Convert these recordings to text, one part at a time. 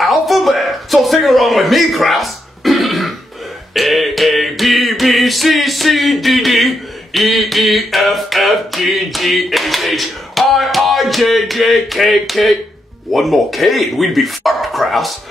alphabet. So sing along with me, class. A A B B C C D D E E F F G G H H I I J J K K. One more K we'd be fucked, Crass.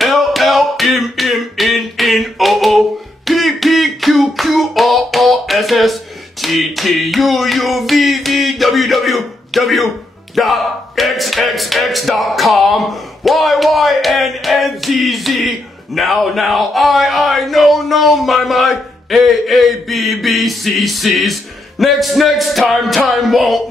L L M M N N O O P P Q Q R R S S T T U U V V W W W dot xxx dot com. Y y n n z z. Now now i i no no my my. A a b b c c's. Next next time time won't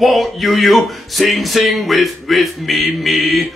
won't you you. Sing sing with with me me.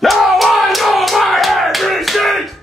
Now i know my ABCs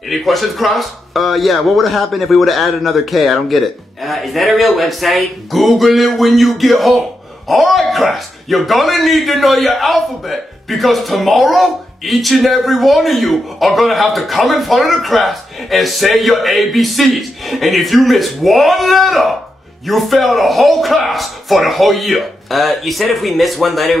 any questions cross? Uh, yeah, what would have happened if we would have added another K? I don't get it. Uh, is that a real website? Google it when you get home. Alright, class, you're gonna need to know your alphabet because tomorrow, each and every one of you are gonna have to come in front of the class and say your ABCs. And if you miss one letter, you fail the whole class for the whole year. Uh, you said if we miss one letter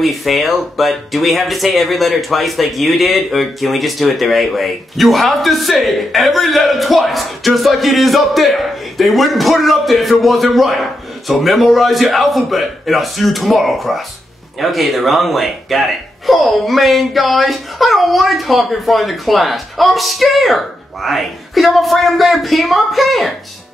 we fail, but do we have to say every letter twice like you did, or can we just do it the right way? You have to say every letter twice, just like it is up there. They wouldn't put it up there if it wasn't right. So memorize your alphabet, and I'll see you tomorrow, class. Okay, the wrong way. Got it. Oh man, guys, I don't want to talk in front of the class. I'm scared. Why? Because I'm afraid I'm going to pee my pants.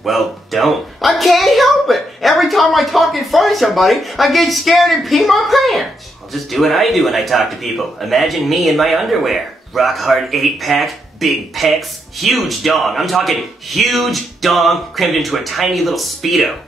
Well, don't. I can't help it. Every time I talk in front of somebody, I get scared and pee my pants. I'll just do what I do when I talk to people. Imagine me in my underwear. Rock hard eight pack, big pecs, huge dong. I'm talking huge dong crammed into a tiny little Speedo.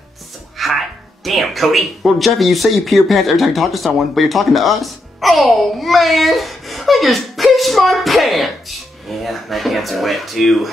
So. Damn, Cody. Well, Jeffy, you say you pee your pants every time you talk to someone, but you're talking to us. Oh man, I just pissed my pants. Yeah, my pants are wet too.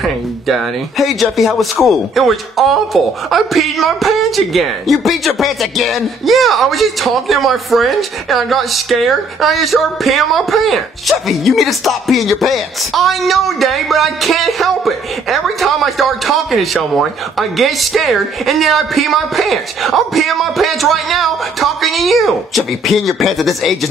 Hey, Daddy. Hey, Jeffy, how was school? It was awful. I peed my pants again. You peed your pants again? Yeah, I was just talking to my friends and I got scared and I just started peeing my pants. Jeffy, you need to stop peeing your pants. I know, Daddy, but I can't help it. Every time I start talking to someone, I get scared and then I pee my pants. I'm peeing my pants right now talking to you. Jeffy, peeing your pants at this age is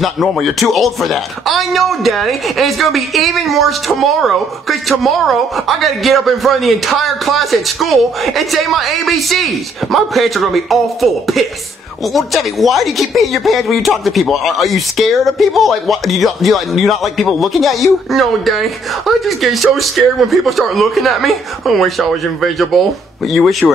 not normal. You're too old for that. I know, Daddy, and it's gonna be even worse tomorrow, because tomorrow I gotta get up in front of the entire class at school and say my ABCs. My pants are gonna be all full of piss. Well, Jeffy, why do you keep peeing your pants when you talk to people? Are, are you scared of people? Like, what? Do you, not- do you, like, do you not like people looking at you? No, Daddy, I just get so scared when people start looking at me. I wish I was invisible. You wish you were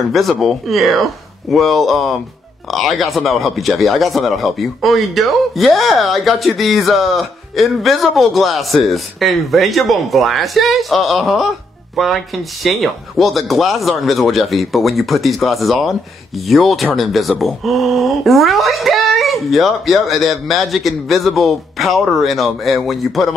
invisible. Yeah. Well, um, I got something that'll help you, Jeffy. I got something that'll help you. Oh, you do? Yeah, I got you these, uh, invisible glasses. Invisible glasses? Uh, uh-huh. But I can see them. Well, the glasses aren't invisible, Jeffy, but when you put these glasses on, you'll turn invisible. Really, Daddy? Yup, yup, and they have magic invisible powder in them, and when you put them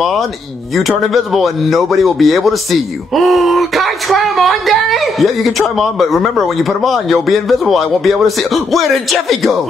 on, you turn invisible and nobody will be able to see you. I try them on, Daddy? Yeah, you can try them on, but remember, when you put them on, you'll be invisible. I won't be able to see. Where did Jeffy go?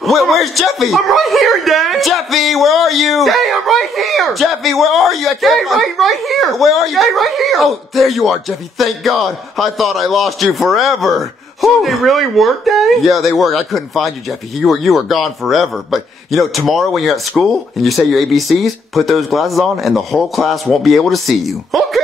Where, where's Jeffy? I'm right here, Daddy. Jeffy, where are you? Daddy, I'm right here. Jeffy, where are you? I Daddy, can't find- right, right here. Where are you? Daddy, right here. Oh, there you are, Jeffy. Thank God. I thought I lost you forever. Whew. They really work, Daddy? Yeah, they work. I couldn't find you, Jeffy. You were you were gone forever. But you know, tomorrow when you're at school and you say your ABCs, put those glasses on, and the whole class won't be able to see you. Okay, Daddy.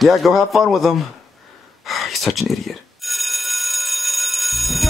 Yeah, go have fun with them. He's such an idiot.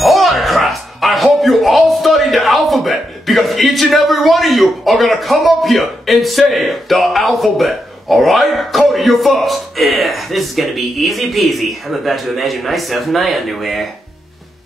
Alright, class, I hope you all studied the alphabet because each and every one of you are gonna come up here and say the alphabet. Alright? Cody, you're first. Ugh, this is gonna be easy peasy. I'm about to imagine myself in my underwear.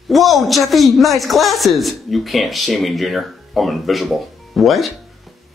Whoa, Jeffy, nice glasses. You can't see me, Junior. I'm invisible. What?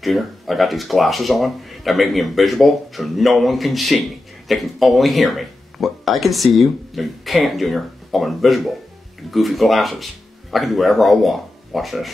Junior, I got these glasses on that make me invisible so no one can see me. They can only hear me. What? I can see you. No, you can't, Junior. I'm invisible. Goofy glasses. I can do whatever I want. Watch this.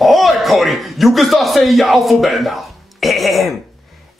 Alright, Cody, you can start saying your alphabet now. A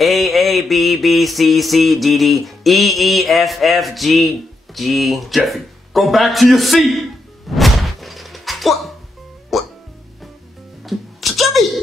A B B C C D D E E F F G G. Jeffy, go back to your seat.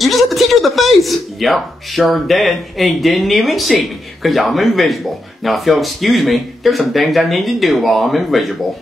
You just hit the teacher in the face. Yep, sure did, and he didn't even see me, because I'm invisible. Now, if you'll excuse me, there's some things I need to do while I'm invisible.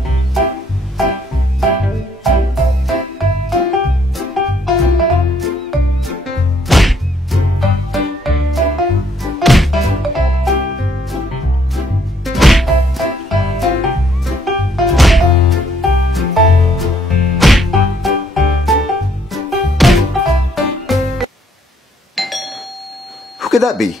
Could that be?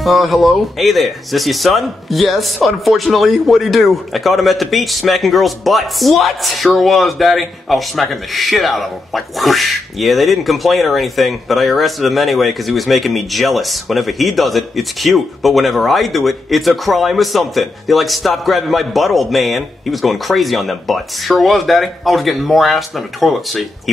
Uh, hello? Hey there, is this your son? Yes, unfortunately. What'd he do? I caught him at the beach smacking girls' butts. What? Sure was, Daddy. I was smacking the shit out of him. Like whoosh. Yeah, they didn't complain or anything, but I arrested him anyway because he was making me jealous. Whenever he does it, it's cute, but whenever I do it, it's a crime or something. They're like, stop grabbing my butt, old man. He was going crazy on them butts. Sure was, Daddy. I was getting more ass than a toilet seat. He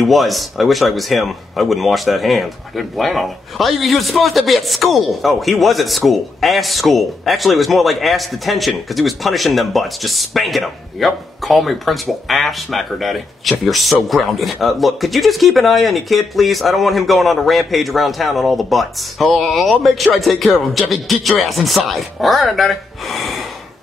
was. I wish I was him. I wouldn't wash that hand. I didn't plan on it. Oh, you, you were supposed to be at school. Oh, he was at school. Ass school. Actually, it was more like ass detention because he was punishing them butts, just spanking them. Yep. Call me Principal Ass Smacker, Daddy. Jeff, you're so grounded. Uh, look, could you just keep an eye on your kid, please? I don't want him going on a rampage around town on all the butts. Oh, I'll make sure I take care of him. Jeffy, get your ass inside. All right, Daddy.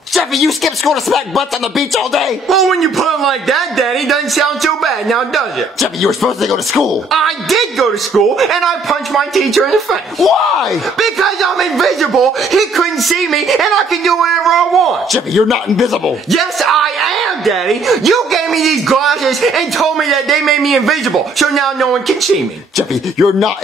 Jeffy, you skip school to smack butts on the beach all day? Well, when you put it like that, Daddy, doesn't sound too bad now, does it? Jeffy, you were supposed to go to school. I did go to school, and I punched my teacher in the face. Why? Because I'm invisible, he couldn't see me, and I can do whatever I want. Jeffy, you're not invisible. Yes, I am, Daddy. You gave me these glasses and told me that they made me invisible, so now no one can see me. Jeffy, you're not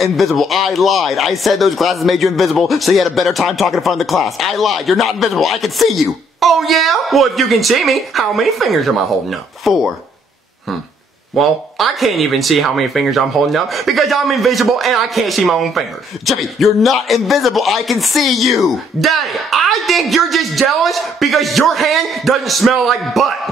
invisible. I lied. I said those glasses made you invisible so you had a better time talking in front of the class. I lied. You're not invisible. I can see you. Oh, yeah? Well, if you can see me, how many fingers am I holding up? Four. Hmm. Well, I can't even see how many fingers I'm holding up because I'm invisible and I can't see my own fingers. Jeffy, you're not invisible. I can see you. Daddy, I think you're just jealous because your hand doesn't smell like butt.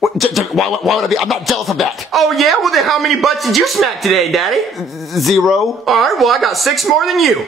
What, Je- Jeffy, why, why would I be? I'm not jealous of that. Oh, yeah? Well, then how many butts did you smack today, Daddy? Zero. Alright, well, I got six more than you.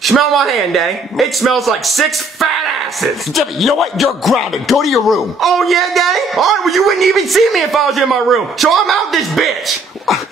Smell my hand, Daddy. It smells like six fat asses. Jeffy, you know what? You're grounded. Go to your room. Oh, yeah, Daddy? Alright, well, you wouldn't even see me if I was in my room. So I'm out this bitch. Uh,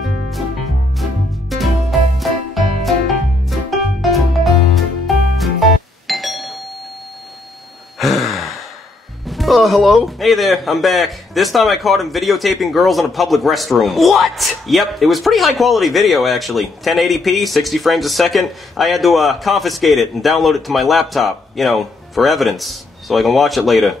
Hello. Hey there, I'm back. This time I caught him videotaping girls in a public restroom. What? Yep, it was pretty high quality video actually. 1080p, 60 frames a second. I had to uh, confiscate it and download it to my laptop, you know, for evidence, so I can watch it later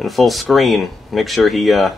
in full screen. Make sure he uh,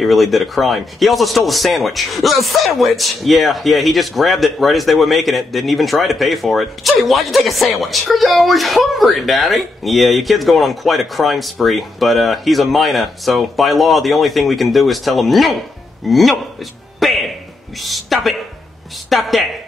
he really did a crime. He also stole a sandwich. A sandwich? Yeah, yeah, he just grabbed it right as they were making it. Didn't even try to pay for it. Jeffy, why'd you take a sandwich? Cause I was hungry, Daddy. Yeah, your kid's going on quite a crime spree, but uh, he's a minor, so by law, the only thing we can do is tell him, no, no, it's bad. You stop it. Stop that.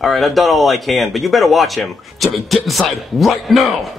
All right, I've done all I can, but you better watch him. Jimmy, get inside right now.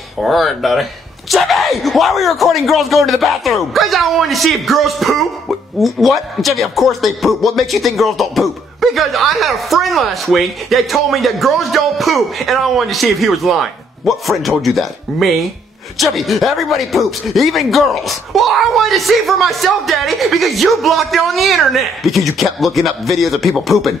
All right, Daddy. Jeffy, why were you recording girls going to the bathroom? Because I wanted to see if girls poop. What? Jeffy, of course they poop. What makes you think girls don't poop? Because I had a friend last week that told me that girls don't poop, and I wanted to see if he was lying. What friend told you that? Me? Jeffy, everybody poops, even girls. Well, I wanted to see for myself, Daddy, because you blocked it on the internet. Because you kept looking up videos of people pooping.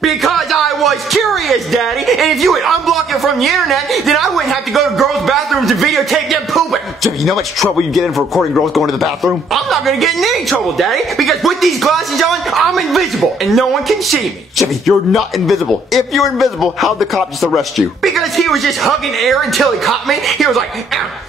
Because I was curious, Daddy, and if you would unblock it from the internet, then I wouldn't have to go to girls' bathrooms and videotape them pooping. Jimmy, you know how much trouble you get in for recording girls going to the bathroom? I'm not gonna get in any trouble, Daddy, because with these glasses on, I'm invisible, and no one can see me. Jimmy, you're not invisible. If you're invisible, how'd the cop just arrest you? Because he was just hugging air until he caught me, he was like, ow,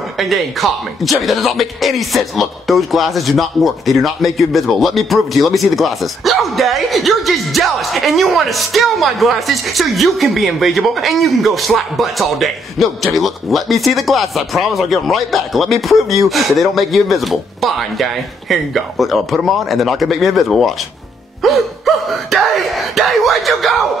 and then he caught me. Jimmy, that does not make any sense. Look, those glasses do not work. They do not make you invisible. Let me prove it to you. Let me see the glasses. No, Daddy, you're just jealous, and you want to steal my glasses so you can be invisible and you can go slap butts all day. No, Jimmy, look, let me see the glasses. I promise I'll give them right back. Let me prove to you that they don't make you invisible. Fine, Daddy, here you go. Look, I'll put them on, and they're not going to make me invisible. Watch. Daddy, Daddy, where'd you go?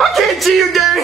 I can't see you, Daddy.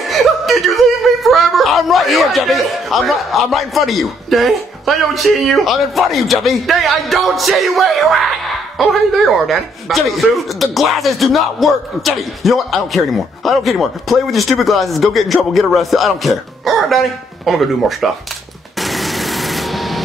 Did you leave me? I'm right here, Wait, Jeffy. I'm right, I'm right in front of you. Daddy, I don't see you. I'm in front of you, Jeffy. Daddy, I don't see you where you at. Oh, hey, there you are, Daddy. Back Jeffy, in the the glasses do not work. Jeffy, you know what? I don't care anymore. I don't care anymore. Play with your stupid glasses. Go get in trouble. Get arrested. I don't care. All right, Daddy. I'm gonna go do more stuff.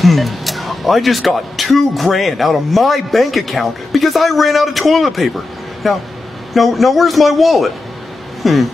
Hmm. I just got two grand out of my bank account because I ran out of toilet paper. Now, now, now, where's my wallet? Hmm.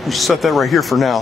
I'll just set that right here for now.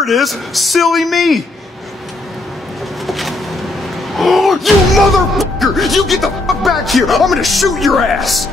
Here it is. Silly me. Oh, you motherfucker! You get the fuck back here! I'm gonna shoot your ass!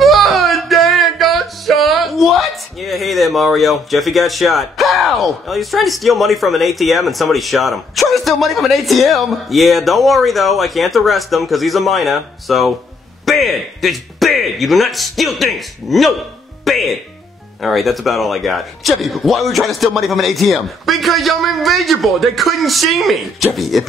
Oh, Daddy, I got shot. what? Yeah, hey there, Mario. Jeffy got shot. How? Well, he was trying to steal money from an ATM and somebody shot him. Trying to steal money from an ATM? Yeah, don't worry though, I can't arrest him because he's a minor, so. Bad! That's bad! You do not steal things! No! Bad! Alright, that's about all I got. Jeffy, why were you trying to steal money from an ATM? Because I'm invisible. They couldn't see me. Jeffy, if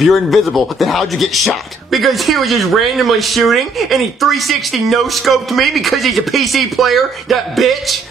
you're invisible, then how'd you get shot? Because he was just randomly shooting and he 360 no scoped me because he's a PC player. That bitch.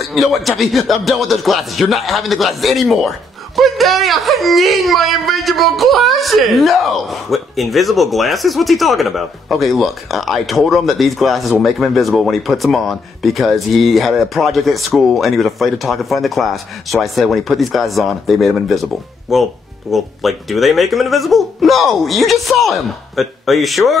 You know what, Jeffy? I'm done with those glasses. You're not having the glasses anymore. But Daddy, I need my invisible glasses. No! What, invisible glasses? What's he talking about? Okay, look, I, I told him that these glasses will make him invisible when he puts them on because he had a project at school and he was afraid to talk in front of the class. So I said when he put these glasses on, they made him invisible. Well, well, like, do they make him invisible? No, you just saw him. But are you sure?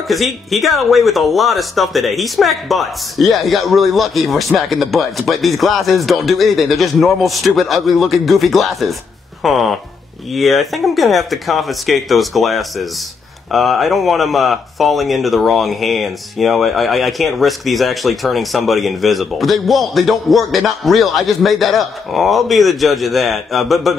Because he, he got away with a lot of stuff today. He smacked butts. Yeah, he got really lucky for smacking the butts, but these glasses don't do anything. They're just normal, stupid, ugly looking, goofy glasses. Huh. Yeah, I think I'm gonna have to confiscate those glasses. Uh, I don't want them uh, falling into the wrong hands. You know, I, I, I can't risk these actually turning somebody invisible. But they won't. They don't work. They're not real. I just made that up. I'll be the judge of that. Uh, but but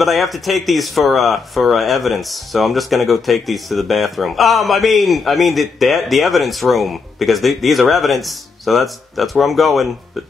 but I have to take these for uh, for uh, evidence. So I'm just gonna go take these to the bathroom. Um, I mean I mean the the, the evidence room because the, these are evidence. So that's that's where I'm going. But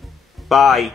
bye.